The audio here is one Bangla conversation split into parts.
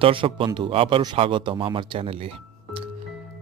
দর্শক বন্ধু, আবারও স্বাগতম আমার চ্যানেলে।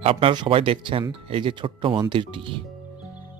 আপনারা সবাই দেখছেন এই যে ছোট্ট মন্দিরটি।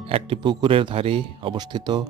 একটি পুকুরের ধারে অবস্থিত।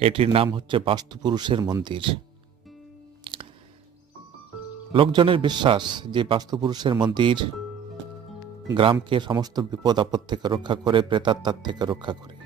এটির নাম হচ্ছে বাস্তুপুরুষের মন্দির। লোকজনের বিশ্বাস যে বাস্তুপুরুষের মন্দির গ্রামকে সমস্ত বিপদ আপদ থেকে রক্ষা করে, প্রেতাত্মার থেকে রক্ষা করে।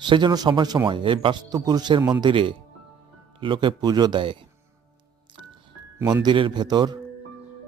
সেই জন্য সময় সময় এই বাস্তুপুরুষের মন্দিরে লোকে পুজো দেয়। মন্দিরের ভেতর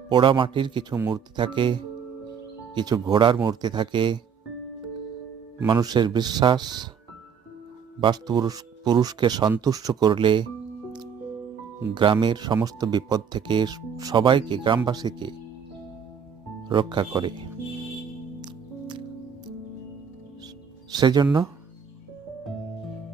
পোড়া মাটির কিছু মূর্তি থাকে, কিছু ঘোড়ার মূর্তি থাকে, মানুষের বিশ্বাস, বাস্তুপুরুষ, পুরুষকে সন্তুষ্ট করলে গ্রামের সমস্ত বিপদ থেকে সবাইকে, গ্রামবাসীকে রক্ষা করে। সেজন্য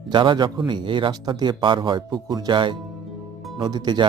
যারা যখনই এই রাস্তা দিয়ে পার হয়, পুকুর যায়, নদীতে যায়